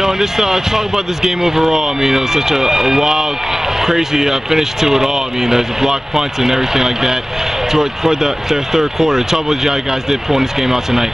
You know, just uh, talk about this game overall. I mean, it was such a, a wild, crazy uh, finish to it all. I mean, there's a block punts and everything like that toward, toward the, third quarter. Talk about you guys did pulling this game out tonight.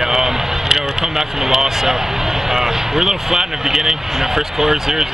Yeah, um, you know, we're coming back from a loss, so uh, we're a little flat in the beginning. You know, first quarter 0-0.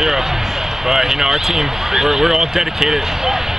But you know, our team, we're, we're all dedicated,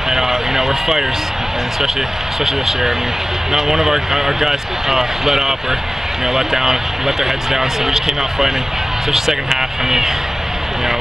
and uh, you know, we're fighters, and especially especially this year. I mean, not one of our our guys uh, let up or you know let down, let their heads down. So we just came out fighting, especially second half. I mean, you know,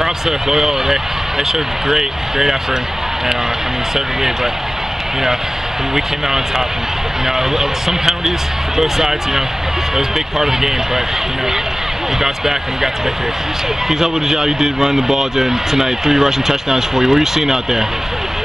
props to Loyola. They they showed great great effort, and uh, I mean, so did we. But you know, we came out on top. And, you know, some penalties for both sides. You know, it was a big part of the game, but you know we bounced back and we got to victory. He's up with the job you did running the ball tonight. Three rushing touchdowns for you. What are you seeing out there?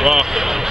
Well,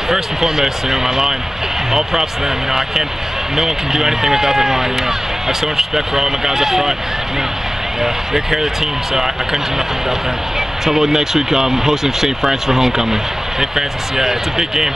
first and foremost, you know, my line. All props to them. You know, I can't. No one can do anything without the line. You know, I have so much respect for all my guys up front. You know, yeah, they care of the team, so I, I, couldn't do nothing without them. Talk about next week um, hosting St. Francis for homecoming. St. Francis, yeah, it's a big game.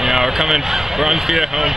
You know, we're coming. We're undefeated at home.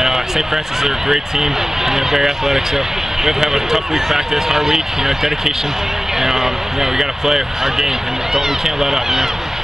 And uh, St. Francis is a great team, you know, very athletic. So we have to have a tough week practice, hard week, you know, dedication. And um, you know, we got to play our game, and don't we can't let up. You know.